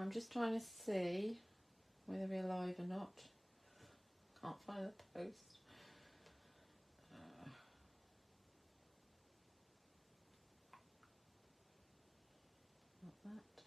I'm just trying to see whether we're live or not. Can't find the post. Uh, not that.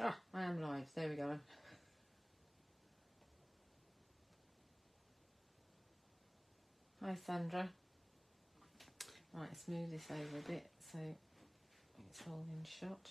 Ah, I am live. There we go. Hi, Sandra. Right, let's move this over a bit so it's all in shot.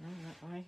No, that way.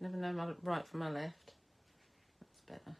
Never know my right from my left. That's better.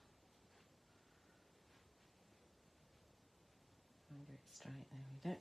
I'll get it straight. There we go.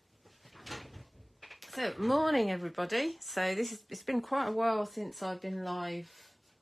So, morning everybody. So this is it's been quite a while since I've been live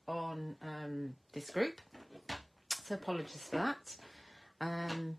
on um, this group. So apologies for that. Um,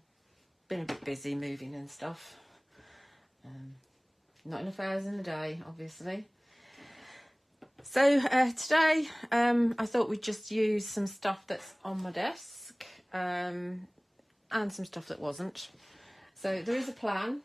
been a bit busy moving and stuff. Um, not enough hours in the day, obviously. So uh, today, um, I thought we'd just use some stuff that's on my desk um, and some stuff that wasn't. So there is a plan.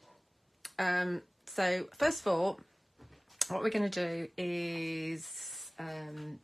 Um, so first of all, what we're going to do is um,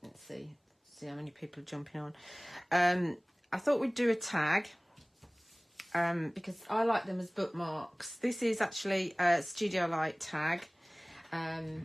let's see, see how many people are jumping on. Um, I thought we'd do a tag um, because I like them as bookmarks. This is actually a Studio Light tag um,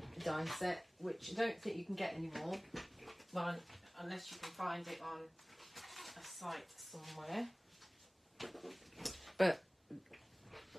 set, which I don't think you can get anymore, well, unless you can find it on a site somewhere. But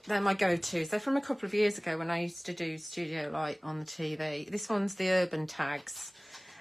they're my go-tos. They're from a couple of years ago when I used to do Studio Light on the TV. This one's the Urban tags,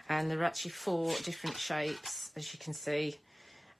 and there are actually four different shapes, as you can see.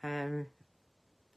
Um,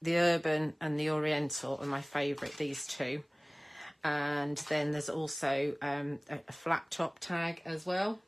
the Urban and the Oriental are my favourite, these two. And then there's also um, a, a flat top tag as well.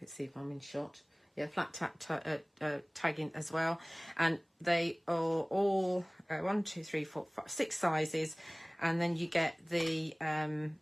Let's see if I'm in shot. Yeah, flat tag ta uh, uh, tagging as well. And they are all uh, one, two, three, four, five, six sizes. And then you get the um,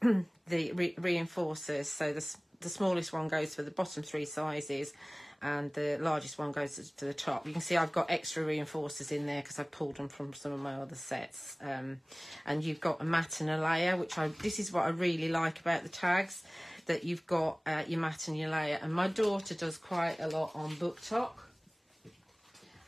the re reinforcers. So the, the smallest one goes for the bottom three sizes and the largest one goes to the top. You can see I've got extra reinforcers in there because I pulled them from some of my other sets. Um, and you've got a mat and a layer, which I this is what I really like about the tags, that you've got uh, your mat and your layer. And my daughter does quite a lot on BookTok,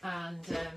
and um,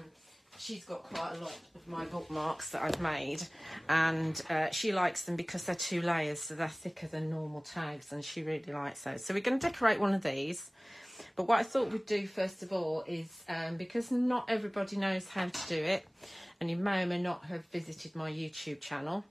she's got quite a lot of my bookmarks that I've made, and uh, she likes them because they're two layers, so they're thicker than normal tags, and she really likes those. So we're going to decorate one of these. But what I thought we'd do first of all is um, because not everybody knows how to do it, and you may or may not have visited my YouTube channel,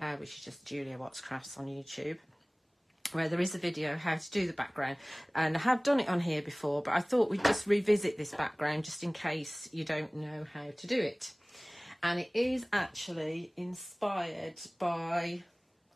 uh, which is just Julia Watts Crafts on YouTube, where there is a video how to do the background. And I have done it on here before, but I thought we'd just revisit this background just in case you don't know how to do it. And it is actually inspired by,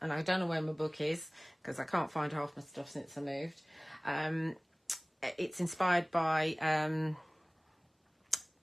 and I don't know where my book is because I can't find half my stuff since I moved. Um, it's inspired by um,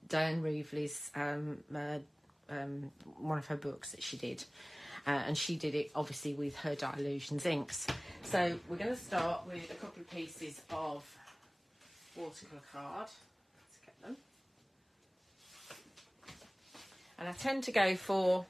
Dyan Reaveley's um, uh, um, one of her books that she did. Uh, and she did it obviously with her Dylusions inks. So we're going to start with a couple of pieces of watercolour card. Let's get them. And I tend to go for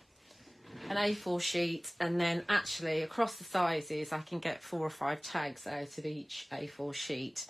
an A4 sheet and then actually across the sizes I can get four or five tags out of each A4 sheet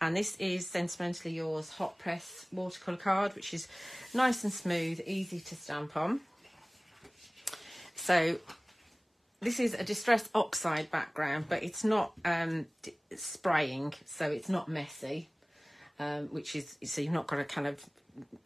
and this is Sentimentally Yours hot press watercolour card which is nice and smooth easy to stamp on so this is a distress oxide background but it's not um, spraying so it's not messy um, which is so you've not got to kind of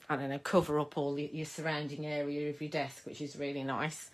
I don't know, cover up all your surrounding area of your desk, which is really nice.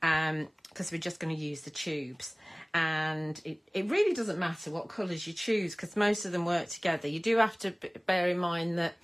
Because um, we're just going to use the tubes. And it, it really doesn't matter what colours you choose because most of them work together. You do have to bear in mind that,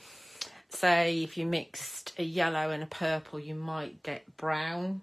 say, if you mixed a yellow and a purple, you might get brown.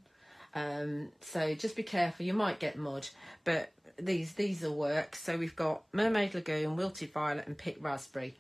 Um, so just be careful, you might get mud, but these these will work. So we've got Mermaid Lagoon, Wilted Violet and Pick Raspberry.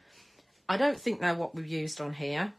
I don't think they're what we've used on here.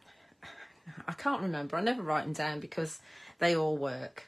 I can't remember. I never write them down because they all work.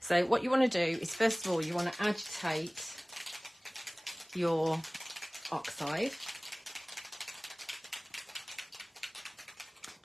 So what you want to do is first of all you want to agitate your oxide.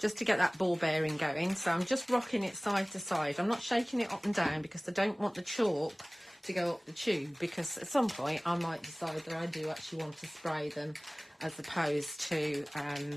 Just to get that ball bearing going. So I'm just rocking it side to side. I'm not shaking it up and down because I don't want the chalk to go up the tube because at some point I might decide that I do actually want to spray them as opposed to um,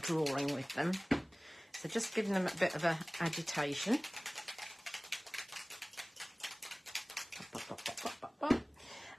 drawing with them. So just giving them a bit of a agitation.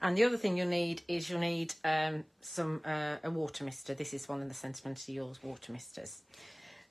And the other thing you'll need is you'll need um, some uh, a water mister. This is one of the Sentimentally Yours water misters.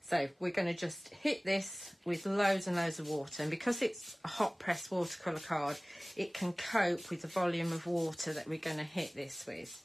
So we're going to just hit this with loads and loads of water. And because it's a hot press watercolour card, it can cope with the volume of water that we're going to hit this with.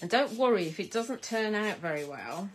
And don't worry if it doesn't turn out very well.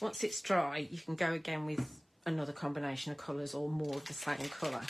Once it's dry, you can go again with another combination of colours or more of the same colour.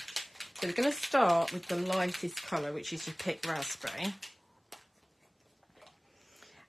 So we're going to start with the lightest colour, which is your Pick Raspberry.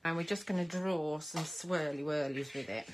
And we're just going to draw some swirly whirlies with it.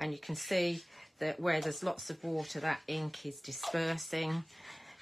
And you can see that where there's lots of water, that ink is dispersing.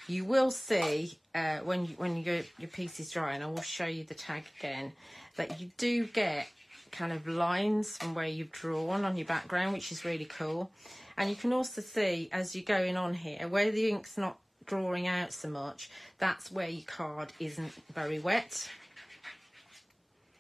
You will see uh, when you, when you, your piece is dry, and I will show you the tag again, that you do get kind of lines from where you've drawn on your background, which is really cool. And you can also see as you're going on here, where the ink's not drawing out so much, that's where your card isn't very wet.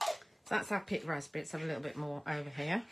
So that's our Pick Raspberry. Let's have a little bit more over here.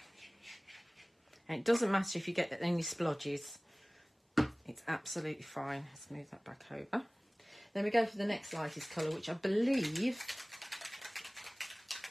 And it doesn't matter if you get any splodges. It's absolutely fine. Let's move that back over. Then we go for the next lightest colour, which I believe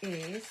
is...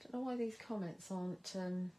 I don't know why these comments aren't... Um,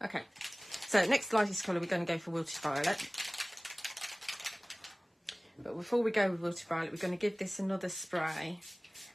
Okay, so next lightest colour, we're going to go for Wilted Violet. But before we go with Wilted Violet, we're going to give this another spray,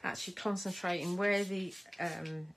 actually concentrating where the um,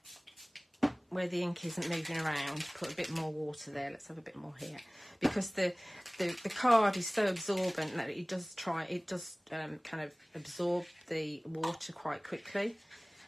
where the ink isn't moving around. Put a bit more water there. Let's have a bit more here. Because the, the, the card is so absorbent that it does try, it does um, kind of absorb the water quite quickly.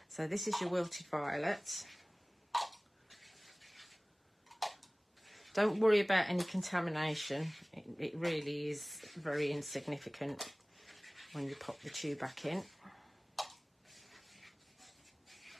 So this is your Wilted Violet. Don't worry about any contamination. It, it really is very insignificant when you pop the tube back in.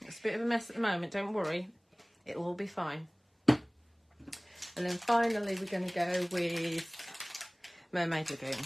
It's a bit of a mess at the moment, don't worry. It'll all be fine. And then finally we're going to go with Mermaid Lagoon.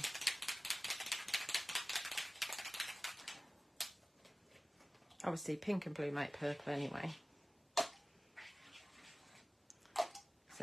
Obviously pink and blue make purple anyway.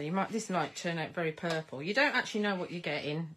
You might this might turn out very purple. You don't actually know what you're getting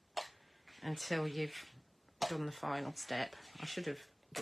until you've done the final step. I should have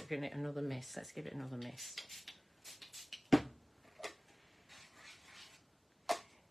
given it another mist. Let's give it another mist.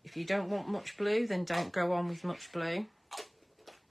If you don't want much blue, then don't go on with much blue.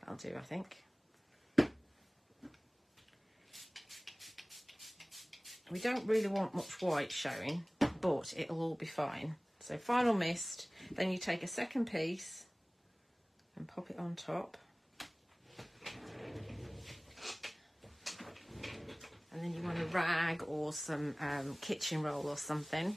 That'll do, I think. We don't really want much white showing, but it'll all be fine. So final mist, then you take a second piece and pop it on top. And then you want a rag or some um, kitchen roll or something.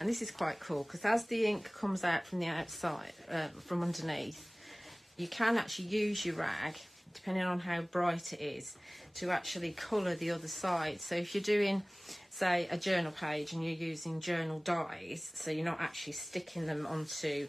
And this is quite cool because as the ink comes out from the outside, uh, from underneath, you can actually use your rag, depending on how bright it is, to actually colour the other side. So if you're doing, say, a journal page and you're using journal dies, so you're not actually sticking them onto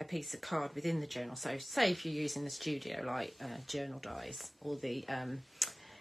a piece of card within the journal. So say if you're using the Studio Light uh, journal dies or the um,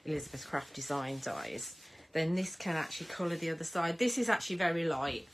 Elizabeth Craft Design dies, then this can actually colour the other side. This is actually very light,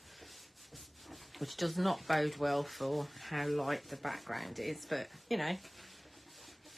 which does not bode well for how light the background is. But, you know,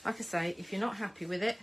like I say, if you're not happy with it,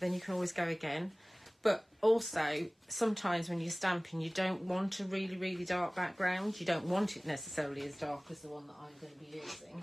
then you can always go again. But also, sometimes when you're stamping, you don't want a really, really dark background. You don't want it necessarily as dark as the one that I'm going to be using.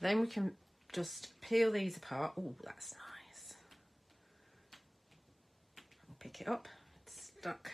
Then we can just peel these apart. Oh, that's nice. Pick it up. It's stuck.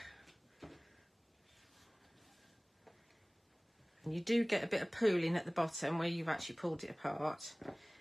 And you do get a bit of pooling at the bottom where you've actually pulled it apart.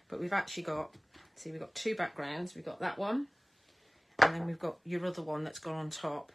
But we've actually got See, we've got two backgrounds. We've got that one, and then we've got your other one that's gone on top.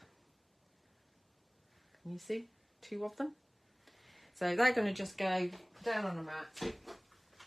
Can you see two of them? So they're going to just go down on a mat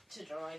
to dry.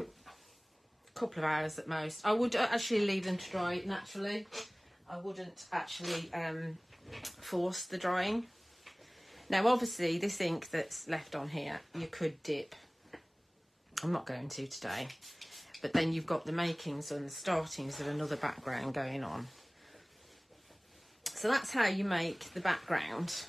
A couple of hours at most. I would uh, actually leave them to dry naturally. I wouldn't actually um, force the drying. Now, obviously, this ink that's left on here, you could dip. I'm not going to today. But then you've got the makings and the startings of another background going on. So that's how you make the background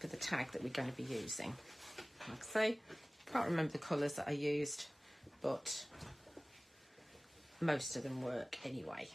for the tag that we're going to be using. Like I say, can't remember the colours that I used, but most of them work anyway.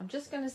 I'm just going to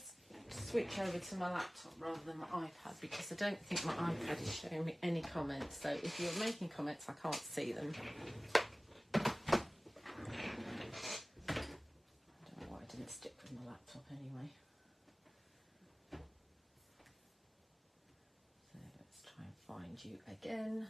switch over to my laptop rather than my iPad because I don't think my iPad is showing me any comments. So if you're making comments, I can't see them. I don't know why I didn't stick with my laptop anyway. So let's try and find you again.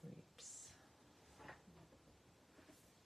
Groups.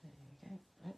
There you go. Oh.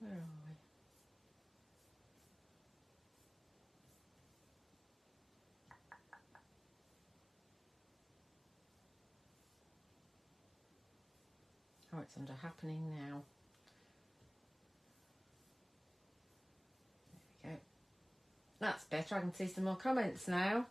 Where are we? Oh, it's under happening now. There we go. That's better. I can see some more comments now.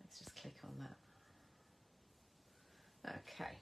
Let's just click on that. Okay.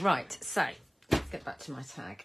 Right, so let's get back to my tag.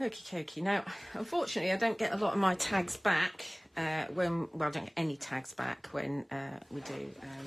Okie dokie. Now, unfortunately, I don't get a lot of my tags back uh, when, well, I don't get any tags back when uh, we do um,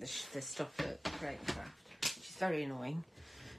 the, the stuff at Create Craft, which is very annoying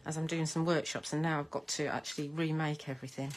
as I'm doing some workshops and now I've got to actually remake everything.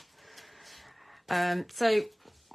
Um, so,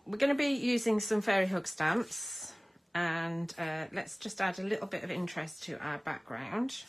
we're going to be using some Fairy Hug stamps and uh, let's just add a little bit of interest to our background.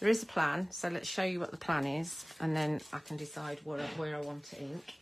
There is a plan, so let's show you what the plan is, and then I can decide where I want to ink.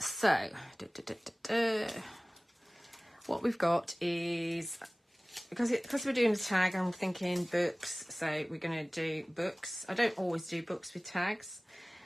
So, what we've got is because it, because we're doing the tag, I'm thinking books. So we're going to do books. I don't always do books with tags.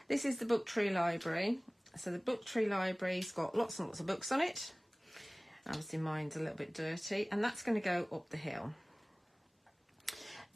This is the Book Tree Library. So the Book Tree Library's got lots and lots of books on it. Obviously mine's a little bit dirty, and that's going to go up the hill.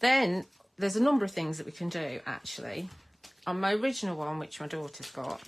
Then there's a number of things that we can do actually. On my original one, which my daughter's got,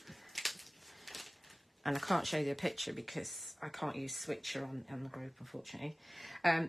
and I can't show you a picture because I can't use Switcher on, on the group, unfortunately. Um,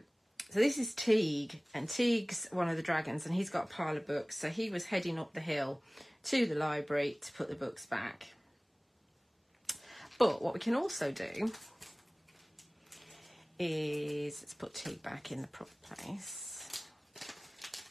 so this is Teague, and Teague's one of the dragons, and he's got a pile of books. So he was heading up the hill to the library to put the books back. But what we can also do is let's put Teague back in the proper place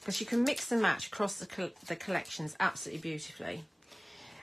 because you can mix and match across the, col the collections absolutely beautifully.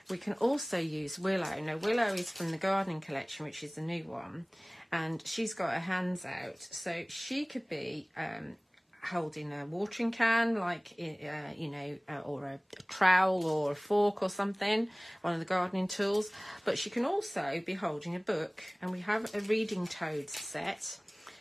We can also use Willow. Now, Willow is from the gardening collection, which is the new one, and she's got her hands out. So she could be um, holding a watering can, like, uh, you know, uh, or a, a trowel or a fork or something, one of the gardening tools. But she can also be holding a book, and we have a reading toads set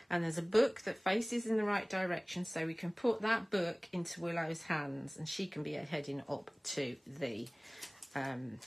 and there's a book that faces in the right direction so we can put that book into Willow's hands and she can be heading up to the um,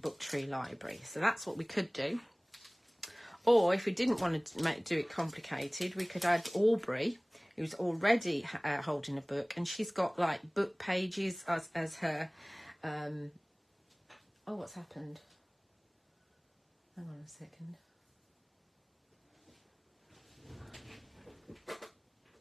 book tree library. So that's what we could do. Or if we didn't want to make, do it complicated, we could add Aubrey, who's already uh, holding a book, and she's got like book pages as, as her. Um, oh, what's happened? Hang on a second.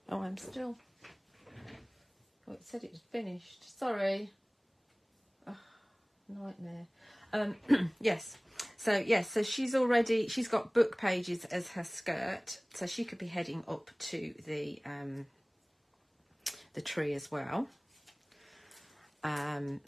Oh, I'm still. Oh, it said it was finished. Sorry. Nightmare. Um, yes. So yes, so she's already she's got book pages as her skirt, so she could be heading up to the um, the tree as well. Um,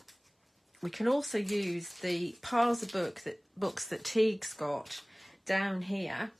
we can also use the piles of book that books that Teague's got down here,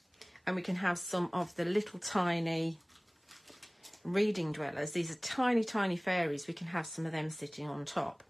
and we can have some of the little tiny reading dwellers. These are tiny, tiny fairies. We can have some of them sitting on top.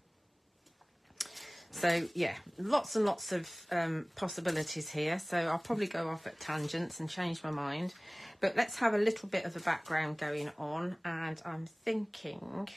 So yeah, lots and lots of um, possibilities here. So I'll probably go off at tangents and change my mind. But let's have a little bit of a background going on. And I'm thinking,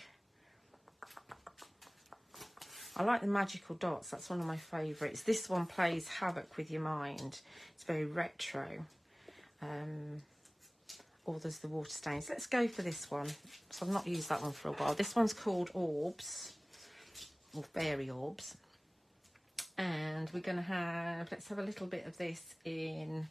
I like the magical dots. That's one of my favourites. This one plays havoc with your mind. It's very retro. Um, or there's the water stains. Let's go for this one. So I've not used that one for a while. This one's called Orbs, or Fairy Orbs. And we're going to have, let's have a little bit of this in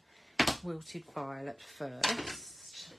Wilted Violet first.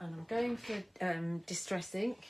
And I'm going for um, Distress ink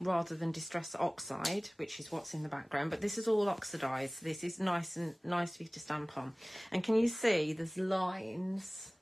rather than distress oxide, which is what's in the background. But this is all oxidized. This is nice and nice to stamp on. And can you see there's lines?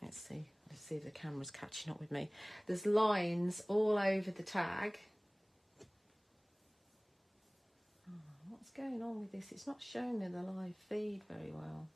Let's see. See if the camera's catching up with me. There's lines all over the tag. Oh, what's going on with this? It's not showing me the live feed very well.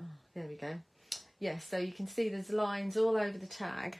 Oh, there we go. Yes, yeah, so you can see there's lines all over the tag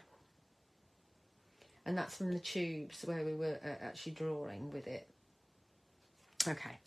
and that's from the tubes where we were uh, actually drawing with it. Okay,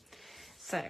so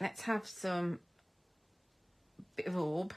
let's have some bit of orb.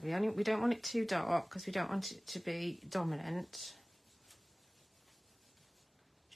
So we only we don't want it too dark because we don't want it to be dominant.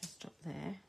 Just up there.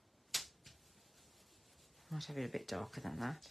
Might have it a bit darker than that.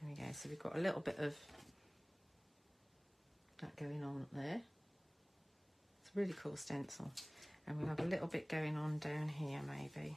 There we go. So we've got a little bit of that going on up there. It's a really cool stencil. And we'll have a little bit going on down here maybe.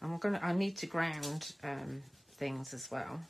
And we're gonna I need to ground um, things as well.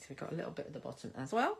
So we've got a little bit at the bottom as well.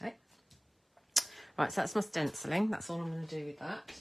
Okay. Right, so that's my stenciling. That's all I'm going to do with that.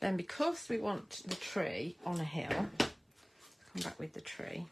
Then because we want the tree on a hill, come back with the tree.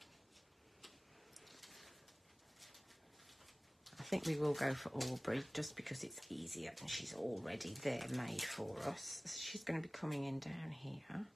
I think we will go for Aubrey just because it's easier and she's already there made for us. So she's going to be coming in down here.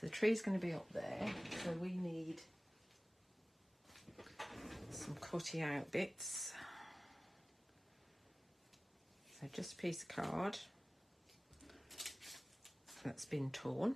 So the tree's going to be up there. So we need some cutty out bits. So just a piece of card that's been torn.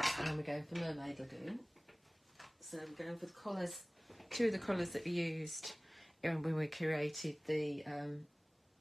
And we're going for Mermaid Lagoon. So we're going for the colours, two of the colours that we used when we created the um,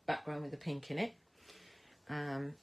background with the pink in it. Um,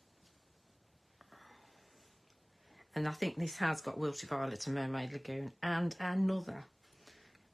and I think this has got Wilted Violet and Mermaid Lagoon and another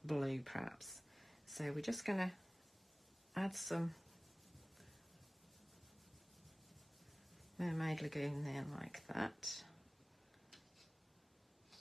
blue perhaps. So we're just going to add some Mermaid Lagoon there like that.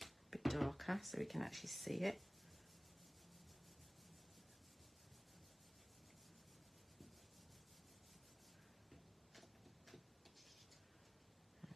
A bit darker so we can actually see it.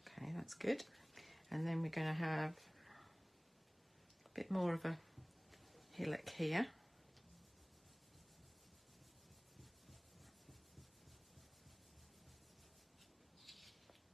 Okay, that's good. And then we're going to have a bit more of a hillock here.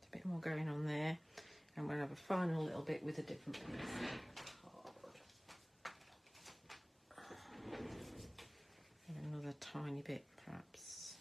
A bit more going on there and we'll have a final little bit with a different piece and another tiny bit perhaps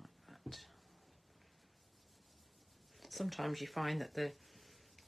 like that sometimes you find that the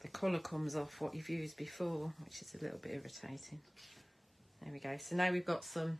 the colour comes off what you've used before which is a little bit irritating there we go so now we've got some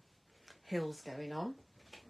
hills going on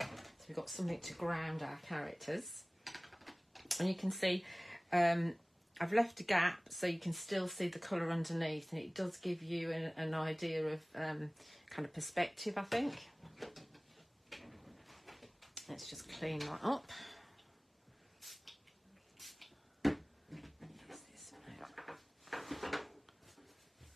so we've got something to ground our characters and you can see um, I've left a gap so you can still see the colour underneath and it does give you an, an idea of um, kind of perspective I think. Let's just clean that up. Okay,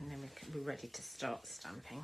and then we're ready to start stamping.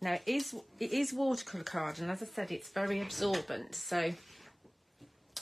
Now it is it is watercolour card and as I said it's very absorbent so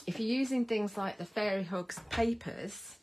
if you're using things like the Fairy Hugs papers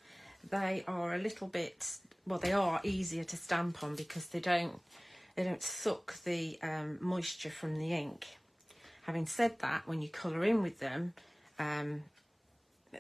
they are a little bit well they are easier to stamp on because they don't they don't suck the um, moisture from the ink. Having said that, when you colour in with them, um,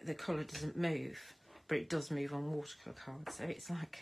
the colour doesn't move, but it does move on watercolour cards. So it's like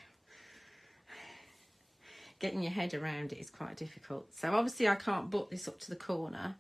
getting your head around it is quite difficult. So obviously I can't book this up to the corner,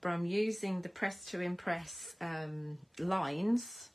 but I'm using the Press to Impress um, lines.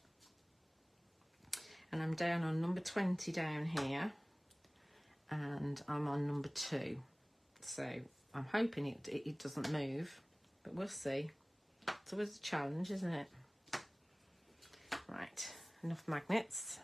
And I'm down on number 20 down here. And I'm on number two. So I'm hoping it, it, it doesn't move, but we'll see. It's always a challenge, isn't it? Right, enough magnets.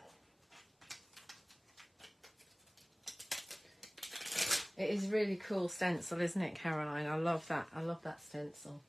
It is really cool stencil, isn't it, Caroline? I love that. I love that stencil.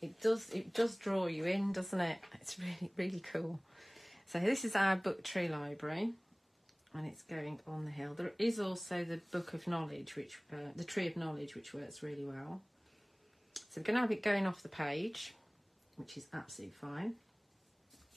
It does it does draw you in, doesn't it? It's really, really cool. So this is our book tree library and it's going on the hill. There is also the Book of Knowledge, which uh, the Tree of Knowledge, which works really well. So we're going to have it going off the page, which is absolutely fine.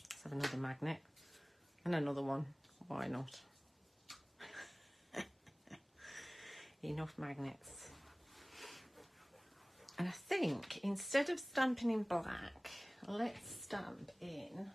Let's have another magnet and another one. Why not? Enough magnets. And I think instead of stamping in black, let's stamp in,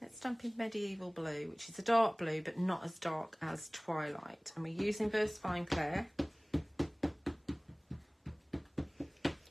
let's stamp in medieval blue, which is a dark blue, but not as dark as twilight. And we're using VersaFine Clair.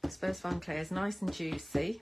This VersaFine Clair is nice and juicy.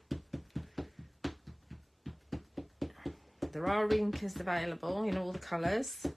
There are inkers available in all the colours.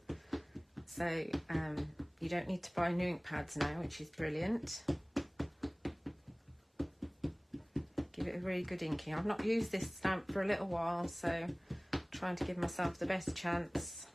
So um, you don't need to buy new ink pads now, which is brilliant. Give it a really good inking. I've not used this stamp for a little while, so I'm trying to give myself the best chance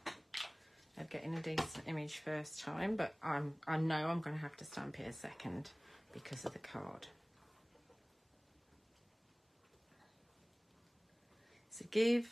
of getting a decent image first time, but I'm, I know I'm going to have to stamp it a second because of the card. So give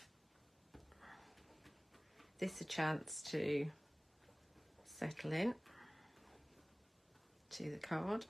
this a chance to settle in to the card.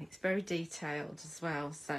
It's very detailed as well, so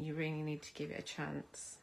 you really need to give it a chance.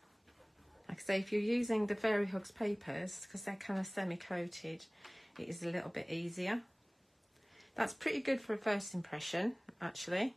Like I say, if you're using the Fairy Hugs papers, because they're kind of semi-coated, it is a little bit easier. That's pretty good for a first impression, actually.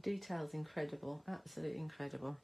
Detail's incredible, absolutely incredible.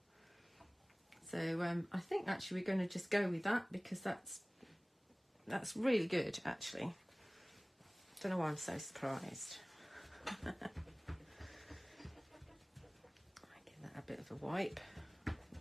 So um, I think actually we're going to just go with that because that's that's really good actually. Don't know why I'm so surprised. I give that a bit of a wipe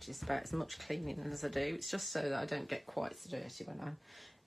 which is about as much cleaning as I do. It's just so that I don't get quite so dirty when I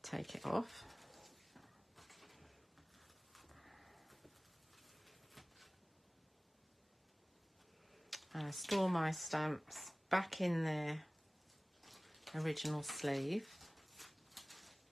take it off. And I store my stamps back in their original sleeve.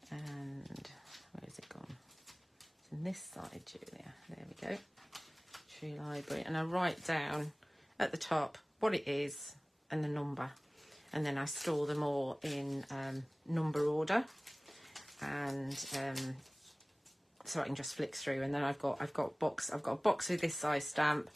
And where's it gone? It's in this side, Julia. There we go. Tree Library. And I write down at the top what it is, and the number. And then I store them all in um, number order. And um, so I can just flick through. And then I've got I've got box I've got a box with this size stamp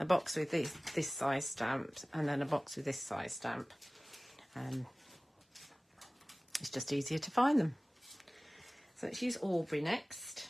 a box with this this size stamp and then a box with this size stamp. Um, it's just easier to find them. So let's use Aubrey next.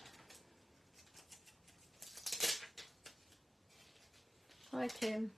Hi Tim.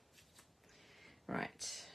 Right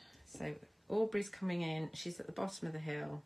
so Aubrey's coming in. She's at the bottom of the hill.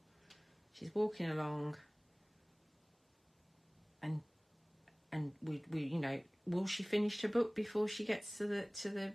She's walking along. And and we, we you know, will she finish her book before she gets to the to the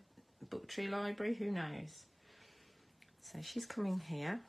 book tree library? Who knows? So she's coming here.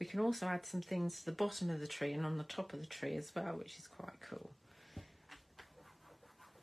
We can also add some things to the bottom of the tree and on the top of the tree as well, which is quite cool.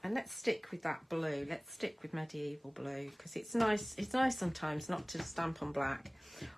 And let's stick with that blue. Let's stick with medieval blue because it's nice. It's nice sometimes not to stamp on black.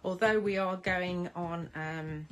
Although we are going on um,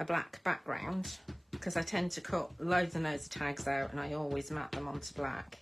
a black background because I tend to cut loads and loads of tags out and I always map them onto black.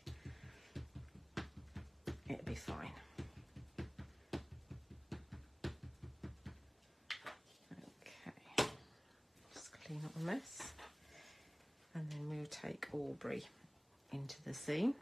It'll be fine. Okay, just clean up a mess. And then we'll take Aubrey into the scene.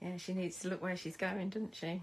Yeah, she needs to look where she's going, doesn't she?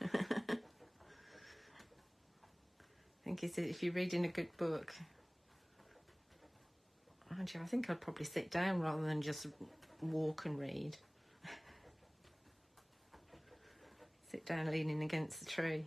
I think it's, if you're reading a good book, you, I think I'd probably sit down rather than just walk and read. sit down leaning against the tree.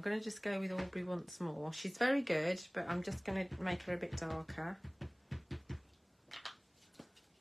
I'm going to just go with Aubrey once more. She's very good, but I'm just going to make her a bit darker.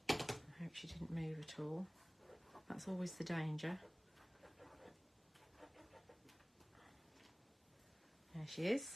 I hope she didn't move at all. That's always the danger. There she is.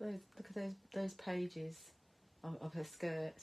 Those, look at those those pages of, of her skirt.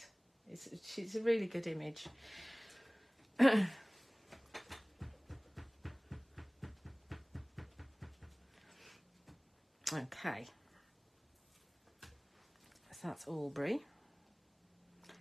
It's she's a really good image. okay. So that's Aubrey.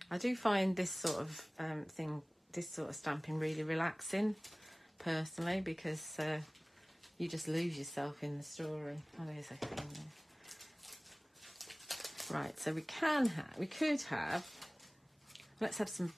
I do find this sort of um, thing, this sort of stamping really relaxing, personally, because uh, you just lose yourself in the story. Oh, there's a thing there. Right, so we can have, we could have, let's have some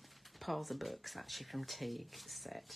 piles of books actually from Teague set.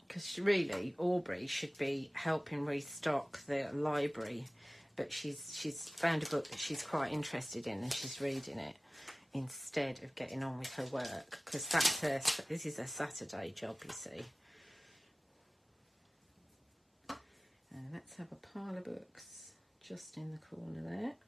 Because really, Aubrey should be helping restock the library, but she's she's found a book that she's quite interested in and she's reading it instead of getting on with her work because that's her. This is a Saturday job, you see. Uh, let's have a pile of books just in the corner there.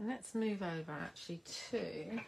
Let's move over actually to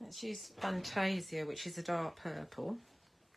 let's use Fantasia, which is a dark purple,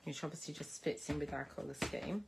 which obviously just fits in with our colour scheme.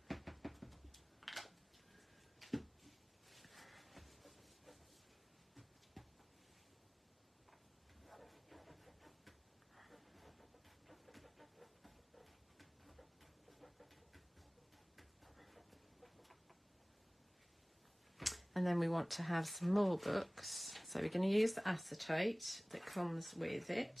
Want to have some more books. So we're going to use the acetate that comes with it.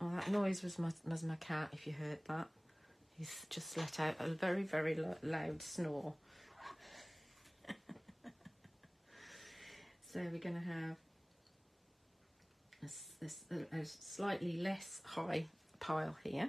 Oh that noise was my, was my cat if you heard that. He's just let out a very very loud snore. So we're going to have a, a, a slightly less high pile here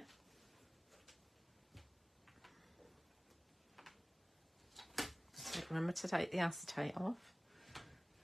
remember to take the acetate off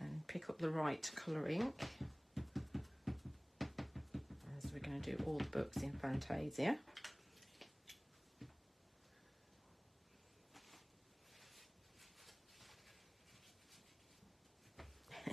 and pick up the right colour ink as we're going to do all the books in Fantasia.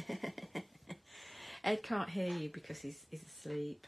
Ed can't hear you because he's, he's asleep.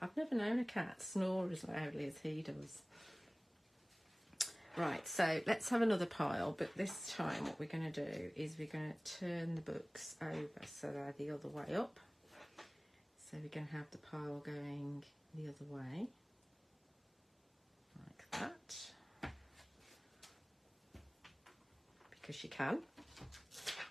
I've never known a cat snore as loudly as he does. Right, so let's have another pile, but this time what we're going to do is we're going to turn the books over so they're the other way up. So we're going to have the pile going the other way, like that, because you can.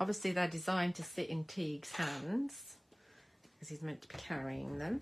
Obviously they're designed to sit in Teague's hands, because he's meant to be carrying them.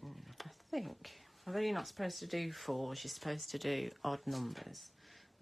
Hmm, I think, although you're not supposed to do fours, you're supposed to do odd numbers.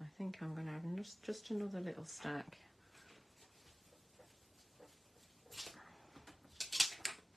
I think I'm going to have just, just another little stack.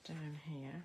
Down here.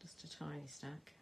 Just a tiny stack.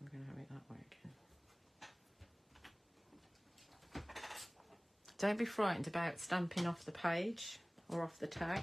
I'm going to have it that way again. Don't be frightened about stamping off the page or off the tag.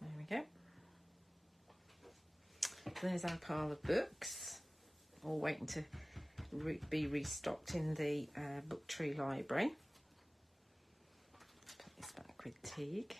There we go. There's our pile of books, all waiting to re be restocked in the uh, book tree library. Put this back with Teague.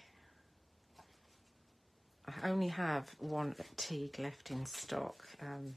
I only have one Teague left in stock. Um,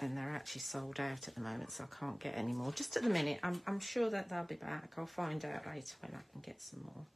and they're actually sold out at the moment, so I can't get any more. Just at the minute, I'm, I'm sure that they'll be back. I'll find out later when I can get some more.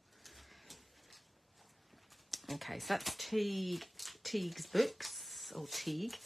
Okay, so that's Teague, Teague's books, or Teague.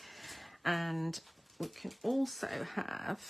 And we can also have,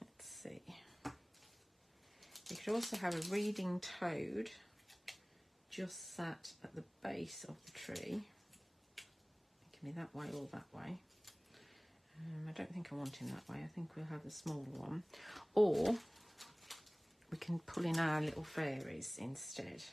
let's see, you could also have a reading toad just sat at the base of the tree. It can be that way or that way. Um, I don't think I want him that way. I think we'll have the smaller one. Or we can pull in our little fairies instead.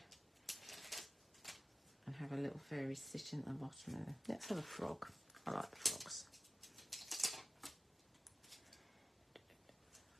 And have a little fairy sitting at the bottom there. Let's have a frog. Frogs.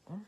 Oh.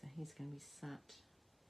So he's going to be sat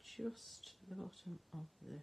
just at the bottom of the...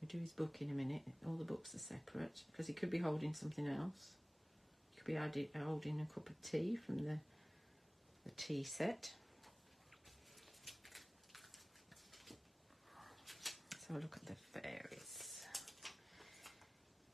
We do his book in a minute. All the books are separate because he could be holding something else. He could be holding a cup of tea from the, the tea set. A look at the fairies.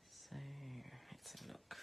So let's have a look.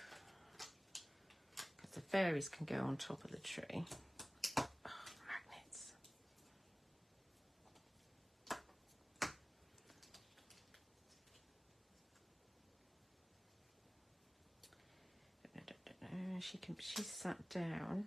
Fairies can go on top of the tree. Oh, magnets. She can she's sat down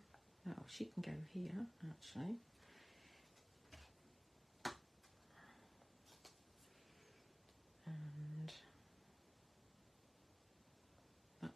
oh she can go here actually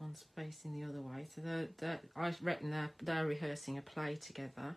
one's facing the other way so they're, they're, I reckon they're, they're rehearsing a play together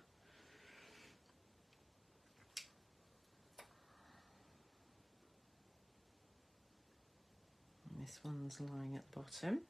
and this one's lying at the bottom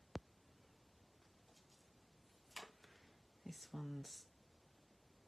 This one's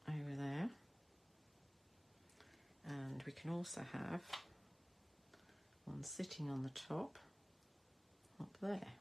over there. And we can also have one sitting on the top up there.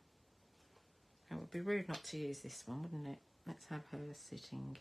It would be rude not to use this one, wouldn't it? Let's have her sitting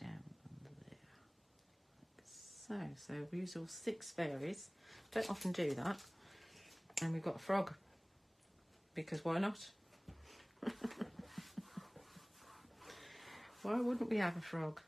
down there. Like so, so we use all six fairies. Don't often do that. And we've got a frog. Because why not? Why wouldn't we have a frog?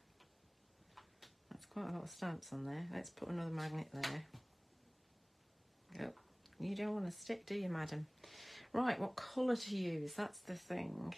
That's quite a lot of stamps on there. Let's put another magnet there. Yep. You don't want to stick, do you, madam? Right, what colour to use? That's the thing.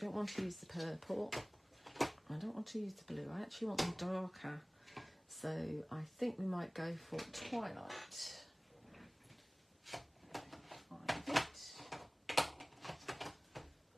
Don't want to use the purple. I don't want to use the blue. I actually want them darker. So I think we might go for Twilight.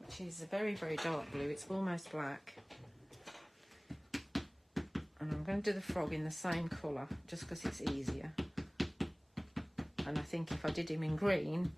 Which is a very, very dark blue. It's almost black. And I'm going to do the frog in the same colour, just because it's easier. And I think if I did him in green,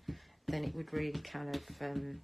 then it would really kind of um,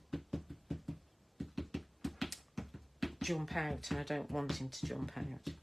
jump out, and I don't want him to jump out.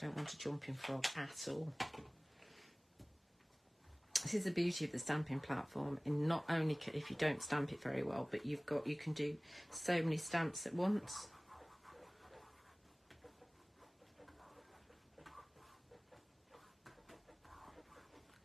Don't want a jumping frog at all this is the beauty of the stamping platform and not only if you don't stamp it very well but you've got you can do so many stamps at once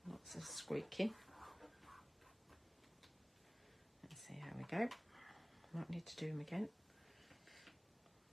lots of squeaking let's see how we go might need do them again.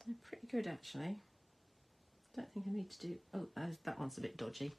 They're pretty good actually. Don't think I need to do oh that one's a bit dodgy.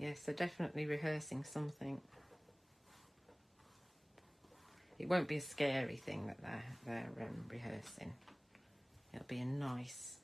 Yes, they're definitely rehearsing something. Won't be a scary thing that they're, they're um, rehearsing. It'll be a nice,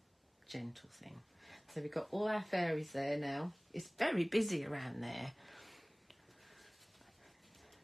gentle thing. So we've got all our fairies there now. It's very busy around there.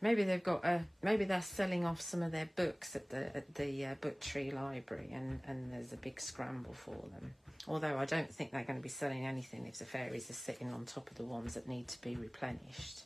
Maybe they've got a. Maybe they're selling off some of their books at the at the uh, Book Tree Library, and and there's a big scramble for them. Although I don't think they're going to be selling anything if the fairies are sitting on top of the ones that need to be replenished.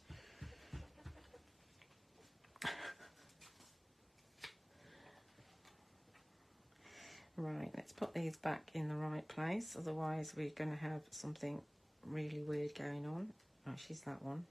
Right, let's put these back in the right place, otherwise we're going to have something really weird going on. Oh, she's that one.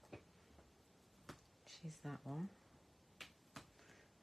She's that one.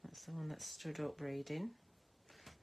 That's the one that stood up reading.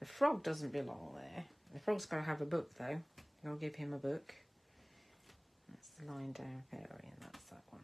The frog doesn't belong there. The frog's got to have a book though. I'll give him a book. That's the lying down fairy, and that's that one.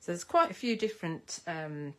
So there's quite a few different um,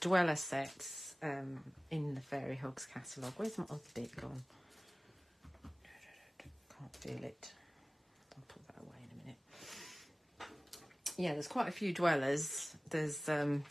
dweller sets um, in the Fairy Hugs catalogue. Where's my other bit gone? Feel it. I'll put that away in a minute. Yeah, there's quite a few dwellers. There's um,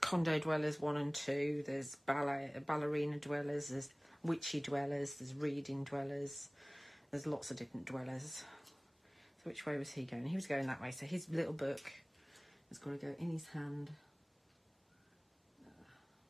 condo dwellers one and two. There's ballet, ballerina dwellers. There's witchy dwellers. There's reading dwellers. There's lots of different dwellers. So which way was he going? He was going that way. So his little book has got to go in his hand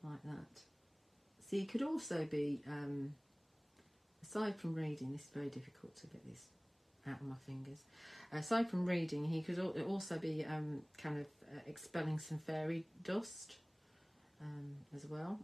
like that. So he could also be um, aside from reading, this is very difficult to get this out of my fingers. Aside from reading, he could also be um, kind of uh, expelling some fairy dust um, as well,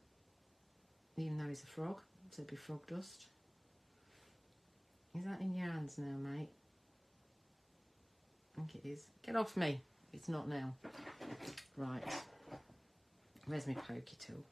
even though he's a frog, so it'd be frog dust. Is that in your hands now, mate? I think it is. Get off me. It's not now. Right. Where's my pokey tool?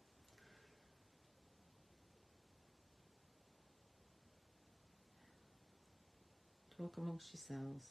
Talk amongst yourselves.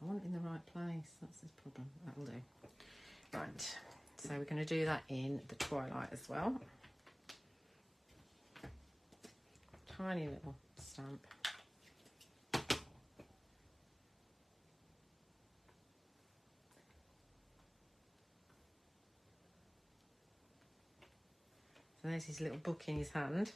I want it in the right place. That's his problem. That'll do. Right. So we're going to do that in the twilight as well. Tiny little stamp. So there's his little book in his hand.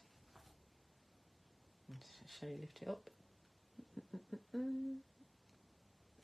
Show you, lift it up.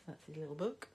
That's his little book.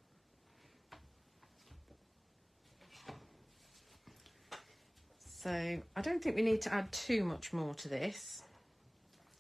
So I don't think we need to add too much more to this.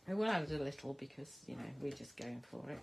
I will add a little because, you know, we're just going for it.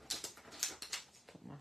Put my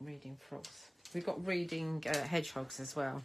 reading frogs. We've got reading uh, hedgehogs as well,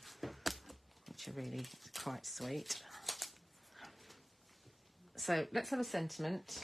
which are really quite sweet. So let's have a sentiment.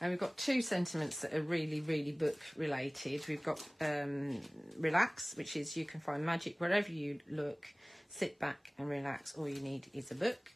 And we've got two sentiments that are really, really book related. We've got um, relax, which is you can find magic wherever you look. Sit back and relax. All you need is a book.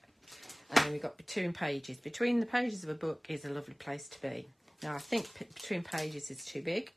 And then we've got between pages. Between the pages of a book is a lovely place to be. Now, I think between pages is too big,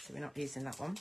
so we're not using that one.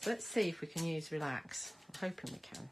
So let's see if we can use relax. I'm hoping we can.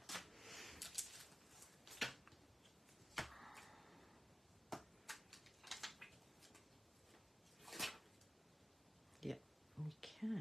Yep, we can.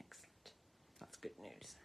Excellent. That's good news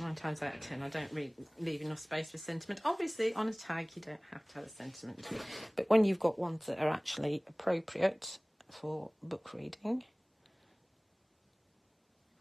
nine times out of ten, I don't really leave enough space for sentiment. Obviously, on a tag, you don't have to have a sentiment, but when you've got ones that are actually appropriate for book reading,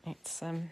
it's um,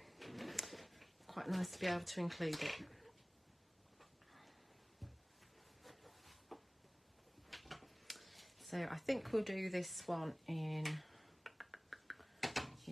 quite nice to be able to include it. So I think we'll do this one in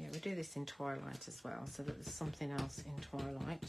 yeah, we do this in Twilight as well, so that there's something else in Twilight.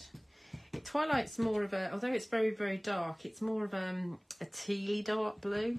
It, Twilight's more of a, although it's very, very dark, it's more of um, a tealy dark blue,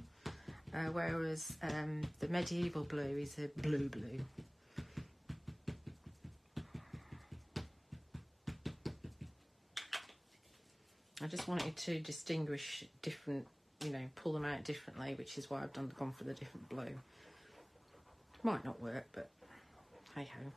uh, whereas um, the medieval blue is a blue blue. I just wanted to distinguish different, you know, pull them out differently, which is why I've done the gone for the different blue. Might not work, but Hi ho.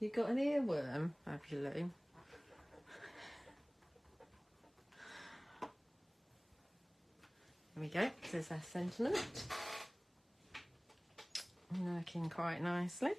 You got an earworm, have you, Lou? There we go. There's our sentiment. Working quite nicely.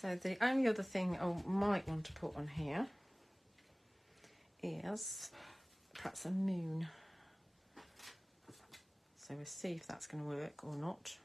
So the only other thing I might want to put on here is perhaps a moon. So we'll see if that's going to work or not.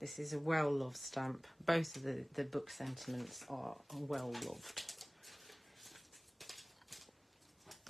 This is a well-loved stamp. Both of the, the book sentiments are well-loved.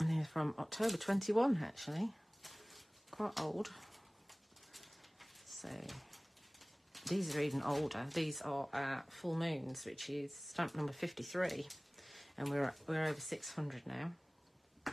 And they're from October 21, actually. Quite old. So these are even older. These are uh, full moons, which is stamp number 53. And we're, we're over 600 now.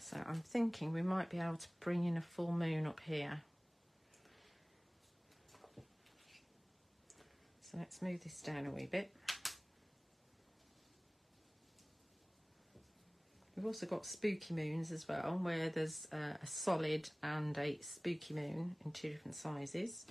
So I'm thinking we might be able to bring in a full moon up here. So let's move this down a wee bit. We've also got spooky moons as well, where there's uh, a solid and a spooky moon in two different sizes.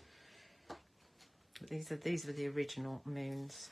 But these are these are the original moons.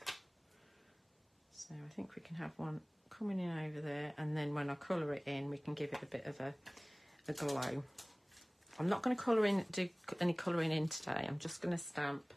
So I think we can have one coming in over there, and then when I colour it in, we can give it a bit of a, a glow. I'm not going to colour in, do any colouring in today. I'm just going to stamp,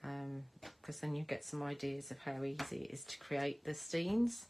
because um, then you get some ideas of how easy it is to create the scenes.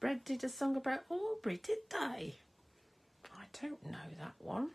Bread did a song about Aubrey, did they? I don't know that one.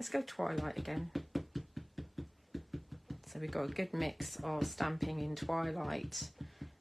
Let's go Twilight again. So we've got a good mix of stamping in Twilight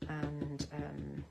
and um,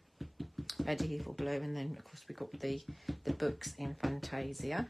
medieval blue, and then of course we've got the the books in Fantasia.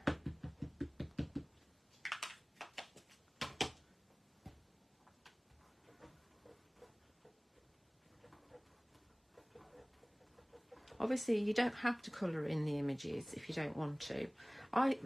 obviously you don't have to colour in the images if you don't want to. I,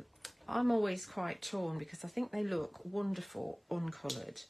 I'm always quite torn because I think they look wonderful uncoloured.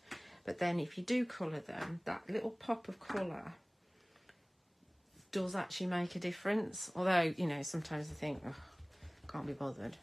But then if you do colour them, that little pop of colour does actually make a difference. Although, you know, sometimes I think, oh, can't be bothered.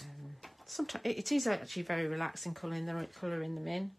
Um, sometimes it is actually very relaxing colouring them, colouring them in.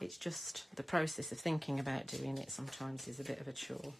It's just the process of thinking about doing it sometimes is a bit of a chore.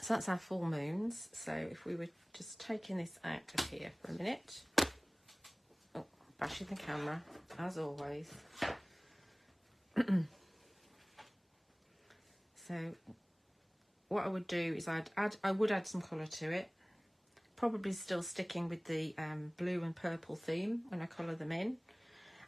So that's our full moons. So if we were just taking this out of here for a minute. Oh, bashing the camera, as always. so what I would do is I'd add, I would add some colour to it. Probably still sticking with the um, blue and purple theme when I colour them in.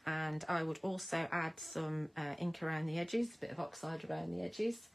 And I would also add some uh, ink around the edges, a bit of oxide around the edges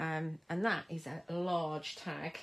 um, and that is a large tag.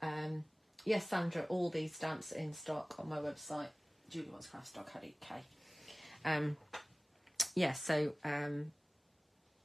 Um, yes, Sandra, all these stamps in stock on my website, juliawattscrafts.co.uk. Um, yeah, so um,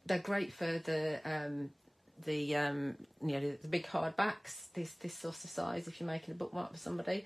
they're great for the um, the um, you know the big hardbacks. This this sort of size if you're making a bookmark for somebody.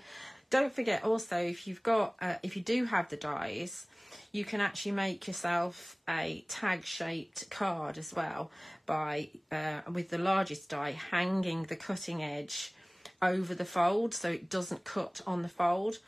Don't forget also if you've got uh, if you do have the dies, you can actually make yourself a tag shaped card as well by uh, with the largest die hanging the cutting edge over the fold so it doesn't cut on the fold.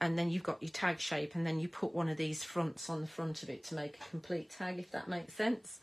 And then you've got your tag shape and then you put one of these fronts on the front of it to make a complete tag if that makes sense.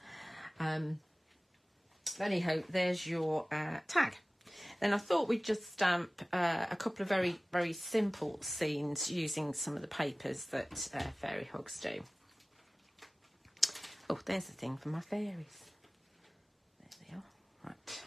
Um, anyhow there's your uh, tag. Then I thought we'd just stamp uh, a couple of very very simple scenes using some of the papers that uh, Fairy Hugs do. Oh there's a thing for my fairies. There they are. Right,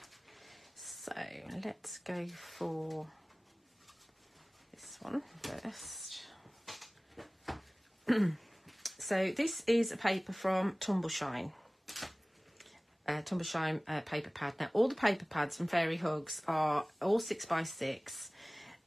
so let's go for this one first. so this is a paper from Tumbleshine. Uh, Tumbleshine uh, paper pad. Now all the paper pads from Fairy Hugs are all six by six.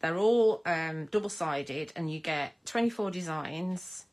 They're all um, double sided, and you get twenty four designs,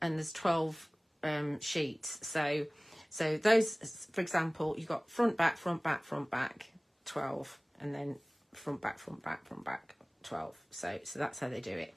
and there's twelve um, sheets. So so those, for example, you've got front, back, front, back, front, back, 12, and then front, back, front, back, front, back, 12. So, so that's how they do it.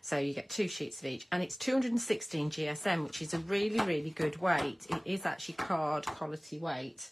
So you get two sheets of each, and it's 216 GSM, which is a really, really good weight. It is actually card quality weight,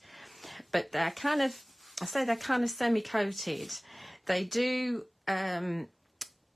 but they're kind of, I say they're kind of semi-coated. They do, um,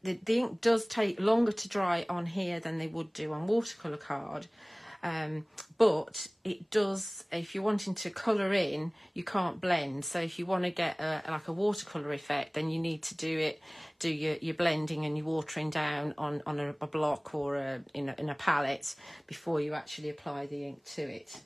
the, the ink does take longer to dry on here than they would do on watercolour card, Um, but it does, if you're wanting to colour in, you can't blend. So if you want to get a, like a watercolour effect, then you need to do it, do your, your blending and your watering down on, on a, a block or a, in, a, in a palette before you actually apply the ink to it.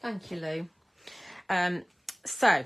Thank you, Lou. Um, so,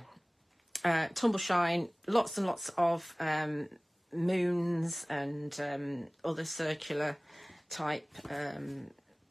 uh, Tumble Shine, lots and lots of um, moons and um, other circular type um,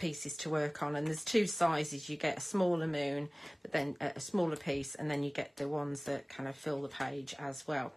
pieces to work on and there's two sizes. You get a smaller moon but then a smaller piece and then you get the ones that kind of fill the page as well.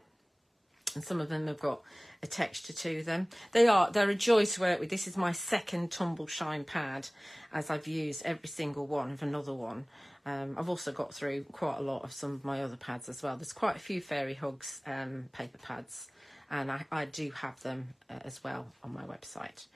And some of them have got a texture to them. They are they're a joy to work with. This is my second tumble shine pad as I've used every single one of another one. Um, I've also got through quite a lot of some of my other pads as well. There's quite a few fairy hugs um, paper pads and I, I do have them uh, as well on my website.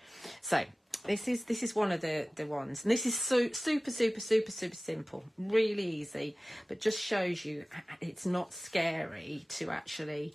So this is this is one of the the ones. And this is so super super super super simple. Really easy. But just shows you it's not scary to actually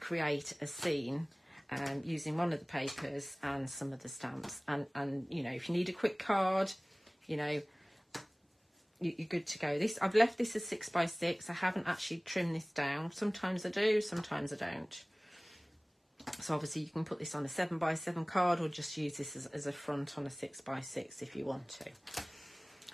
create a scene um, using one of the papers and some of the stamps. And and you know if you need a quick card you know you're good to go. This i've left this as six by six. I haven't actually trimmed this down. Sometimes i do sometimes i don't so obviously you can put this on a 7 by 7 card or just use this as, as a front on a 6 by 6 if you want to.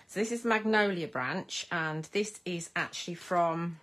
So this is Magnolia Branch and this is actually from,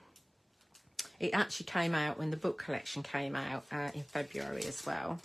it actually came out when the book collection came out uh, in February as well.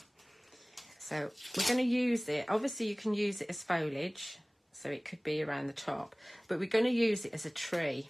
So we're going to use it, obviously you can use it as foliage, so it could be around the top, but we're going to use it as a tree.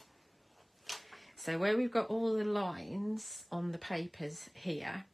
So where we've got all the lines on the papers here,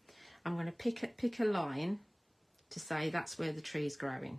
I'm going to pick a, pick a line to say that's where the tree's growing.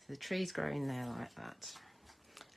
So the tree's growing there like that.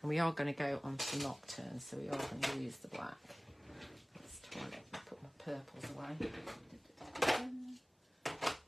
And we are going to go on to nocturne, so we are going to use the black. Let's try it. put my purples away.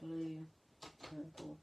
Blue, purple,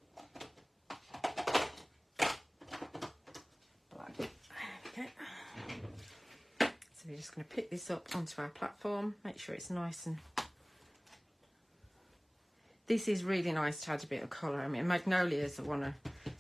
black. Okay. So we're just going to pick this up onto our platform, make sure it's nice and this is really nice to add a bit of colour. I mean, magnolias are one of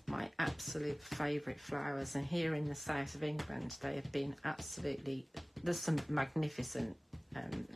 my absolute favourite flowers. And here in the south of England, they have been absolutely... There's some magnificent, um,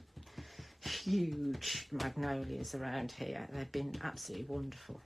huge magnolias around here. They've been absolutely wonderful.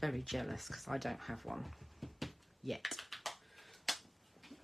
Very jealous because I don't have one yet.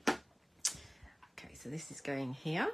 Okay, so this is going here.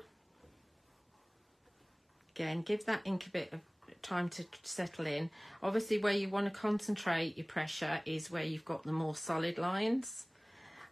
Again, give that ink a bit of time to settle in. Obviously, where you want to concentrate your pressure is where you've got the more solid lines.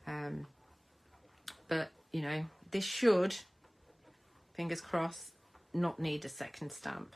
Um, but, you know, this should, fingers crossed, not need a second stamp.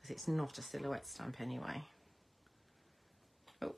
Because it's not a silhouette stamp anyway. Oh.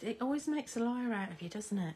It always makes a liar out of you, doesn't it?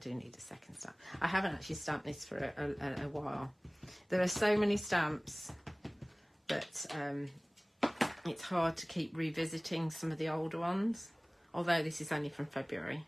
Do need a second stamp. I haven't actually stamped this for a, a, a while. There are so many stamps that um, it's hard to keep revisiting some of the older ones. Although this is only from February.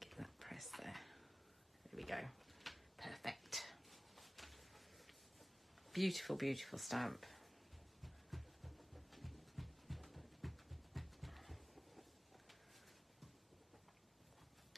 Get that press there. There we go. Perfect. Beautiful, beautiful stamp.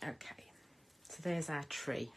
Okay. So there's our tree,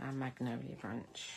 our magnolia branch.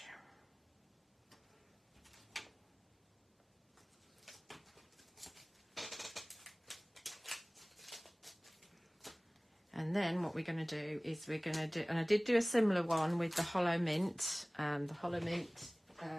And then what we're going to do is we're going to do, and I did do a similar one with the hollow mint. Um, the hollow mint um,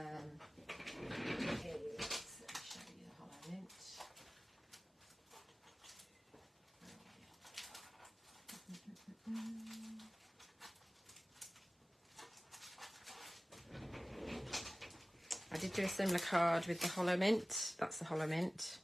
I did do a card with the hollow mint. That's the hollow mint.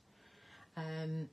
Um,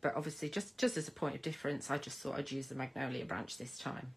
but obviously, just, just as a point of difference, I just thought I'd use the magnolia branch this time.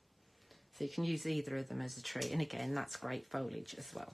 So you can use either of them as a tree. And again, that's great foliage as well.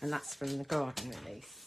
And that's from the garden release.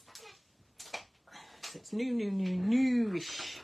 So it's new, new, new, newish.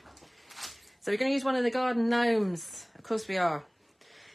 So we're going to use one of the garden gnomes. Of course we are.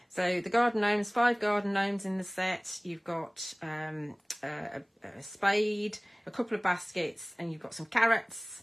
So the garden gnomes, five garden gnomes in the set. You've got um, a, a, spade, a couple of baskets, and you've got some carrots.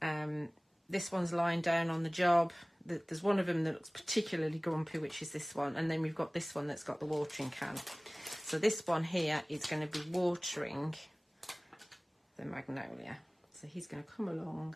Um, this one's lying down on the job. There's one of them that looks particularly grumpy, which is this one. And then we've got this one that's got the watering can. So this one here is going to be watering the magnolia. So he's going to come along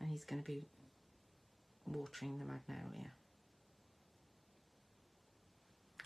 and he's going to be watering the magnolia.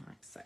Like so.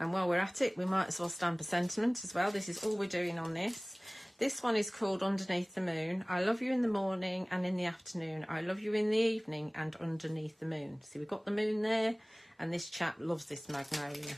And while we're at it, we might as well stamp a sentiment as well. This is all we're doing on this. This one is called Underneath the Moon. I love you in the morning and in the afternoon. I love you in the evening and underneath the moon. See, we've got the moon there, and this chap loves this magnolia.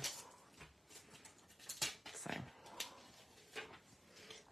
So,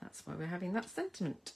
that's why we're having that sentiment.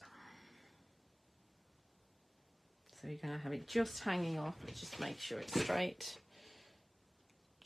So you're going to have it just hanging off. Just make sure it's straight.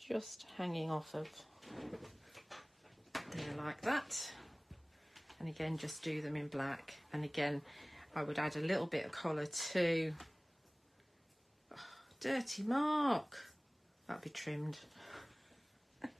Just hanging off of there like that. And again just do them in black. And again I would add a little bit of colour too oh, dirty mark. That'd be trimmed.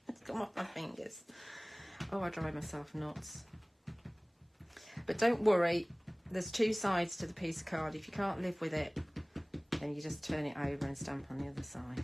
It's come off my fingers. Oh I drive myself nuts. But don't worry there's two sides to the piece of card. If you can't live with it then you just turn it over and stamp on the other side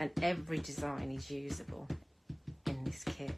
and every design is usable in this kit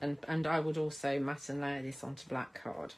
and, and I would also mat and layer this onto black card.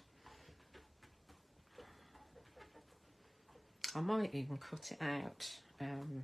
I might even cut it out um,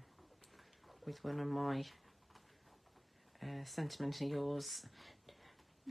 with one of my Sentimentally Yours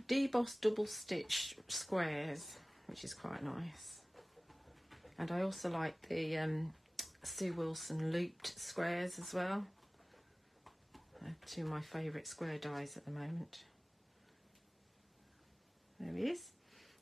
deboss double stitch squares, which is quite nice. And I also like the um, Sue Wilson looped squares as well. They're two of my favourite square dies at the moment. There he is.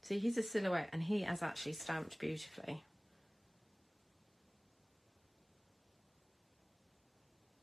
See, he's a silhouette and he has actually stamped beautifully.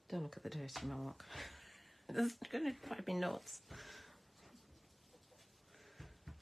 Don't look at the dirty mark. it's going to drive me nuts.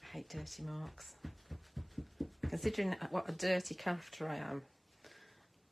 I hate dirty marks. Considering what a dirty crafter I am,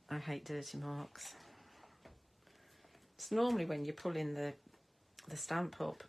I hate dirty marks. It's normally when you're pulling the the stamp up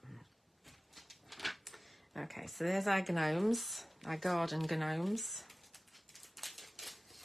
Okay, so there's our gnomes, our garden gnomes.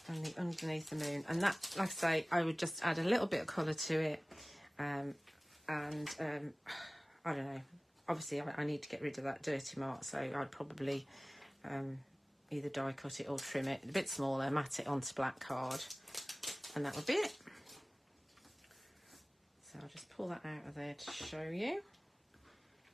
And the underneath the moon. And that, like I say, I would just add a little bit of colour to it. Um, and um, I don't know. Obviously, I, I, need to get rid of that dirty mark, so I'd probably um, either die cut it or trim it a bit smaller, mat it onto black card, and that would be it. So I'll just pull that out of there to show you.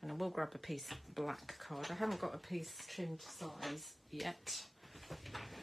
And I will grab a piece of black card. I haven't got a piece trimmed to size yet,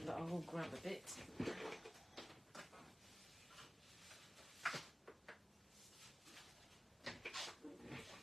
but I will grab a bit.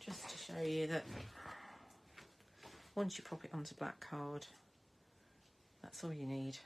Just to show you that once you pop it onto black card, that's all you need.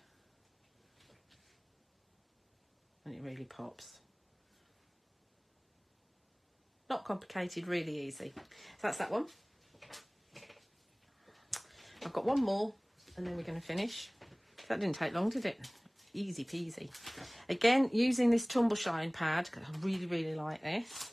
And it really pops. Not complicated, really easy. So that's that one. I've got one more and then we're going to finish. That didn't take long, did it? Easy peasy. Again, using this tumble shine pad, I really, really like this.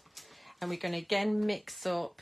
And we're going to again mix up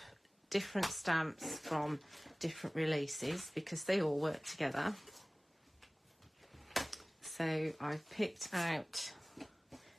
different stamps from different releases because they all work together. So I've picked out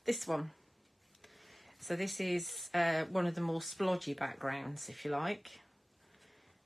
this one. So this is uh, one of the more splodgy backgrounds, if you like.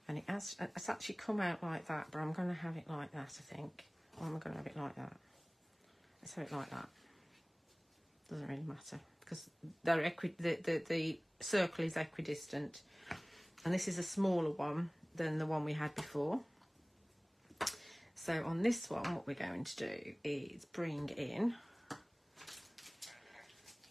And it has, it's actually come out like that, but I'm going to have it like that, I think. Or am I going to have it like that? Let's have it like that. Doesn't really matter because they're equi the, the, the circle is equidistant. And this is a smaller one than the one we had before. So on this one, what we're going to do is bring in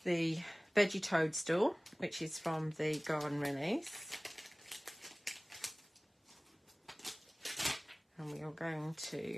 the veggie toadstool, which is from the garden release. And we are going to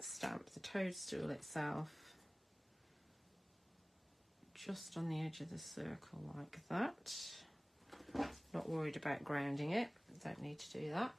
stamp the toadstool itself just on the edge of the circle like that. Not worried about grounding it, don't need to do that.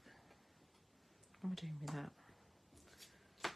What am I doing with that?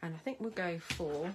And I think we'll go for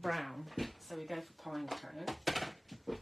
brown. So we go for pine cone.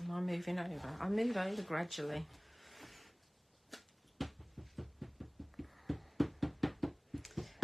Am I moving over? I move over gradually.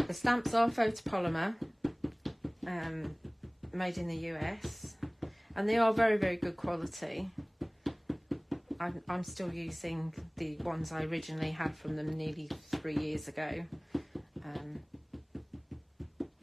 The stamps are photopolymer, um, made in the US, and they are very, very good quality. I'm, I'm still using the ones I originally had from them nearly three years ago. Um,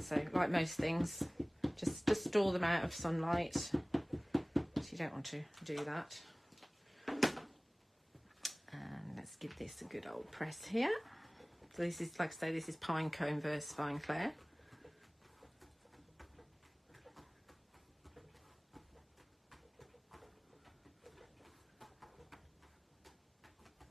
so, like most things, just, just store them out of sunlight. So you don't want to do that. And let's give this a good old press here. So this is, like I say, this is Pine Cone VersaFine Clair.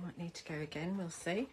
Might need to go again, we'll see.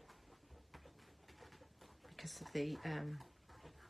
Because of the um,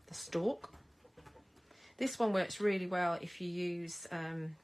the stalk. This one works really well if you use, um,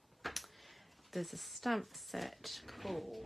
there's a stamp set called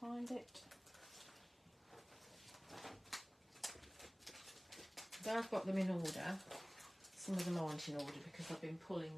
find it. So I've got them in order. Some of them aren't in order because I've been pulling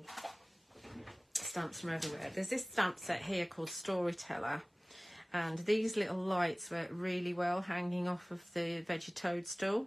stamps from everywhere. There's this stamp set here called Storyteller. And these little lights work really well hanging off of the veggie toadstool.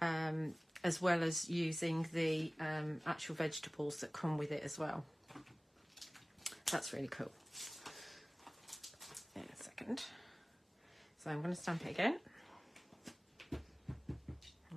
Um, as well as using the um, actual vegetables that come with it as well. That's really cool. In a second. So I'm going to stamp it again. You'll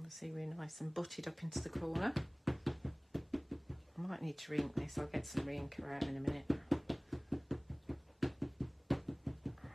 see we're nice and butted up into the corner. I might need to re-ink this. I'll get some re-inker out in a minute.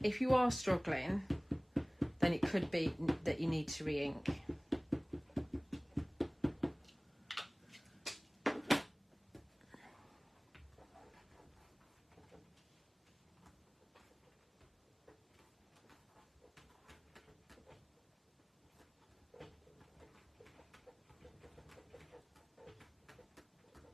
If you are struggling, then it could be that you need to re-ink.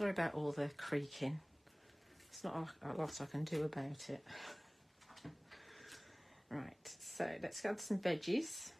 Sorry about all the creaking. It's not a, lot I can do about it. Right, so let's add some veggies.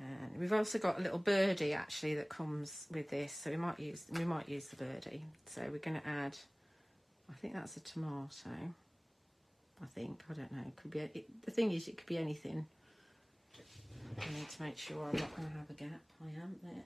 And we've also got a little birdie actually that comes with this, so we might use we might use the birdie. So we're going to add. I think that's a tomato. I think I don't know. It could be. It, the thing is, it could be anything. I need to make sure I'm not going to have a gap. I am there.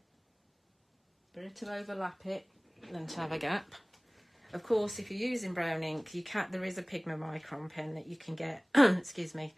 Better to overlap it than to have a gap. Of course, if you're using brown ink, you can there is a Pigma Micron pen that you can get, excuse me,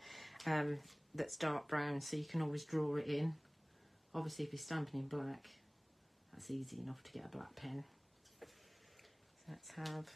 um, that's dark brown, so you can always draw it in. Obviously, if you're stamping in black, that's easy enough to get a black pen. So let's have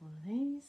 one of these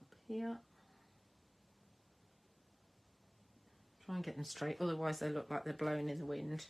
up here. Try and get them straight, otherwise they look like they're blowing in the wind.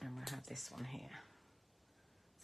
And we'll have this one here.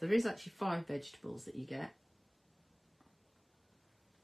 So there is actually five vegetables that you get.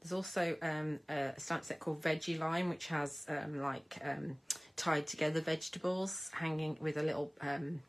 There's also um, a stamp set called Veggie Line, which has um, like um, tied together vegetables hanging with a little um,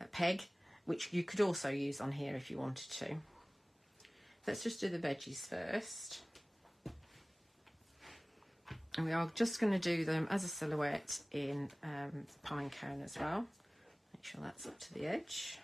a peg, which you could also use on here if you wanted to. Let's just do the veggies first. And we are just going to do them as a silhouette in um, pine cone as well. Make sure that's up to the edge.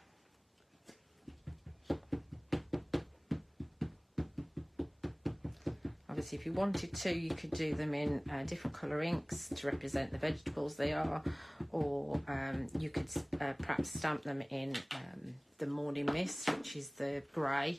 Obviously, if you wanted to, you could do them in uh, different colour inks to represent the vegetables they are, or um, you could uh, perhaps stamp them in um, the morning mist, which is the grey,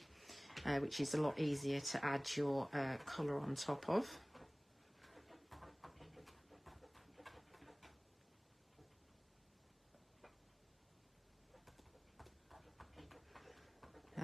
uh, which is a lot easier to add your uh, colour on top of.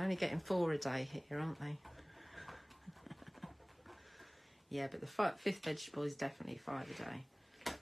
Only getting four a day here, aren't they? yeah, but the fifth vegetable is definitely five a day.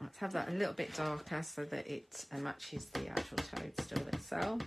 Let's have that a little bit darker so that it matches the actual toadstool itself.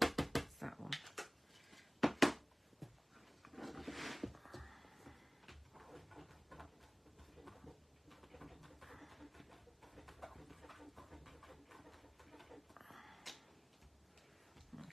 that one.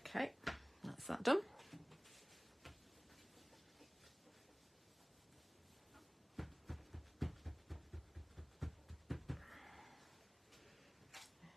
Okay, that's that done.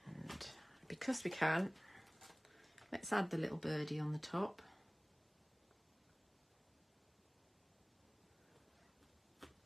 And because we can, let's add the little birdie on the top.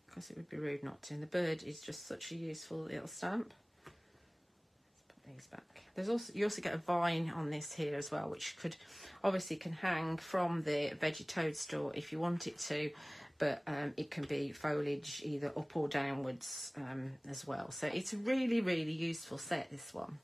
Because it would be rude not to. And the bird is just such a useful little stamp. Let's put these back. There's also you also get a vine on this here as well, which could obviously can hang from the veggie toadstool if you want it to, but um, it can be foliage either up or downwards um, as well. So it's a really really useful set this one.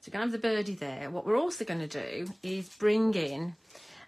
So we're going to have the birdie there. What we're also going to do is bring in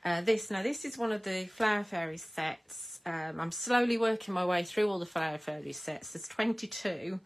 uh, this. Now, this is one of the Flower Fairy sets. Um, I'm slowly working my way through all the Flower Fairy sets. There's 22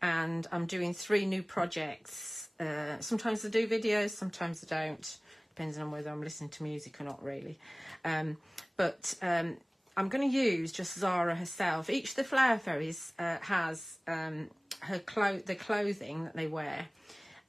and I'm doing three new projects. Uh, sometimes I do videos, sometimes I don't. Depends on whether I'm listening to music or not, really. Um, but um, I'm going to use just Zara herself. Each of the Flower Fairies uh, has um, her clo- the clothing that they wear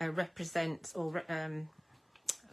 uh, represents or um,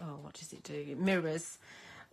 oh, what does it do? It mirrors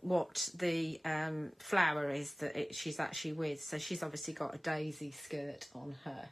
what the um, flower is that it, she's actually with. So she's obviously got a daisy skirt on her.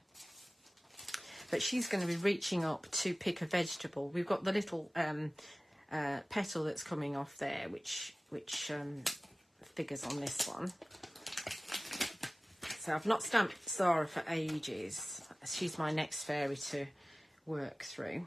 But she's going to be reaching up to pick a vegetable. We've got the little um, uh, petal that's coming off there, which which um, figures on this one. So I've not stamped Zara for ages. She's my next fairy to work through.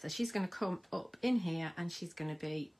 So she's going to come up in here and she's going to be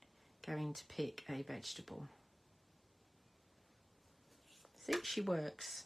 going to pick a vegetable. See, she works.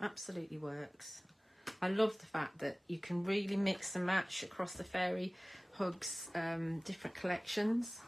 Absolutely works. I love the fact that you can really mix and match across the Fairy Hugs um, different collections.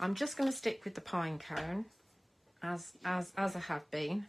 I'm just going to stick with the pine cone as, as, as I have been.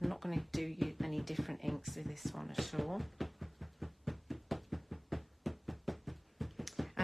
I'm not going to do any different inks with this one at all.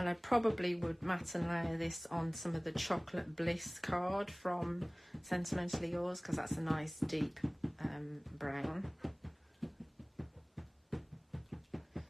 And I probably would matte and layer this on some of the chocolate bliss card from Sentimentally Yours because that's a nice deep um, brown.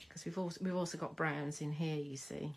Because we've also we've also got browns in here, you see,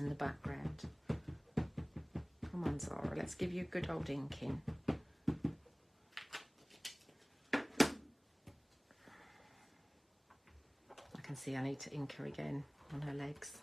in the background. Come on, Zara, let's give you a good old inking. I can see I need to ink her again on her legs.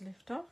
Lift off.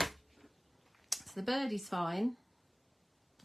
So the birdie's fine.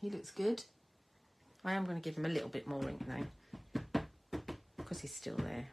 He looks good. I am going to give him a little bit more ink now because he's still there.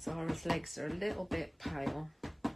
Zara's legs are a little bit pale. I'll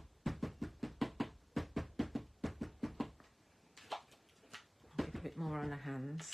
give a bit more on the hands.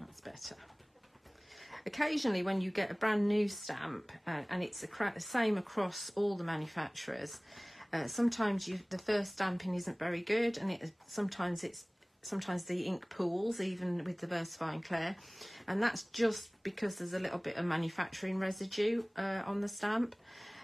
That's better occasionally when you get a brand new stamp uh, and it's the same across all the manufacturers uh, sometimes you the first stamping isn't very good and it sometimes it's sometimes the ink pools even with the VersaFine and that's just because there's a little bit of manufacturing residue uh, on the stamp.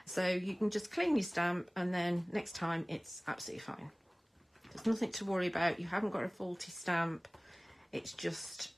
So you can just clean your stamp and then next time it's absolutely fine. There's nothing to worry about. You haven't got a faulty stamp. It's just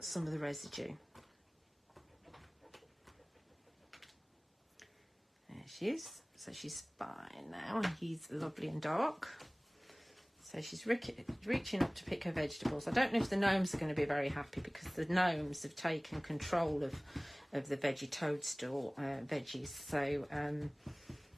some of the residue she is. So she's fine now. and He's lovely and dark. So she's reaching up to pick her vegetables. I don't know if the gnomes are going to be very happy because the gnomes have taken control of, of the veggie toadstool uh, veggies. So, um,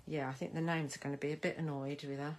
yeah, I think the gnomes are going to be a bit annoyed with her.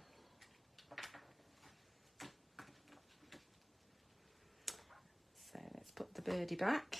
So let's put the birdie back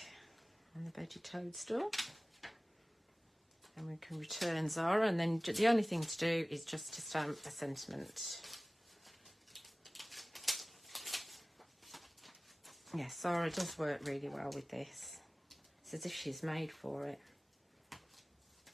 on the veggie toadstool. And we can return Zara and then the only thing to do is just to stamp a sentiment. Yes, Zara does work really well with this. It's as if she's made for it.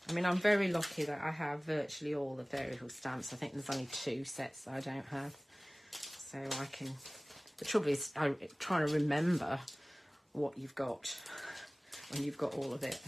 I mean, I'm very lucky that I have virtually all the variable stamps. I think there's only two sets I don't have. So I can... The trouble is I'm trying to remember what you've got when you've got all of it.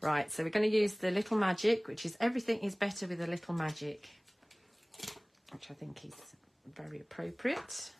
Right, so we're going to use the Little Magic, which is everything is better with a little magic, which I think is very appropriate.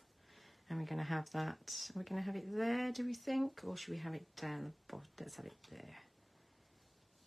And we're going to have that. We're going to have it there, do we think? Or should we have it down the bottom? Let's have it there.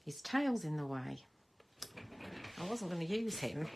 His tail's in the way. I wasn't going to use him.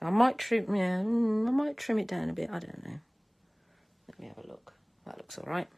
I might trim, yeah, mm, I might trim it down a bit. I don't know. Let me have a look. That looks all right.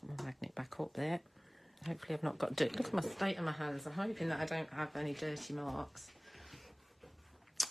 Put my magnet back up there. Hopefully I've not got dirt. Look at my state of my hands. I'm hoping that I don't have any dirty marks.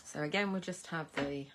So again, we'll just have the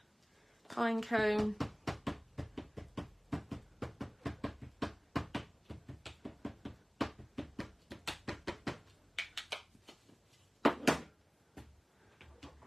pine cone.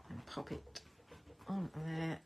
And pop it on there.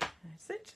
That's it.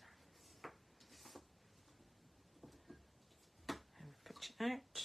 out.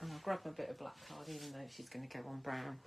And I'll grab a bit of black even though she's going to go on brown.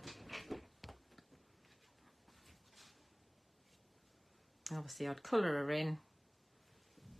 Obviously I'd colour her in,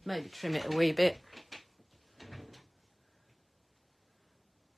maybe trim it a wee bit.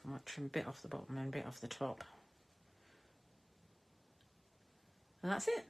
I might trim a bit off the bottom and a bit off the top. And that's it.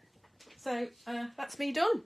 So uh, that's me done.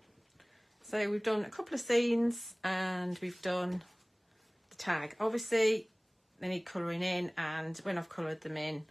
So we've done a couple of scenes and we've done the tag. Obviously they need colouring in and when I've coloured them in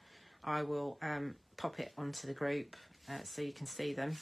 I will um, pop it onto the group uh, so you can see them.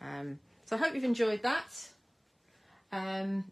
Um, so I hope you've enjoyed that. Um,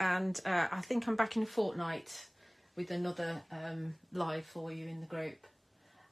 and uh, I think I'm back in a fortnight with another um, live for you in the group.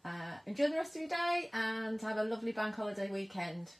Uh, enjoy the rest of your day and have a lovely bank holiday weekend.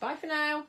Bye for now.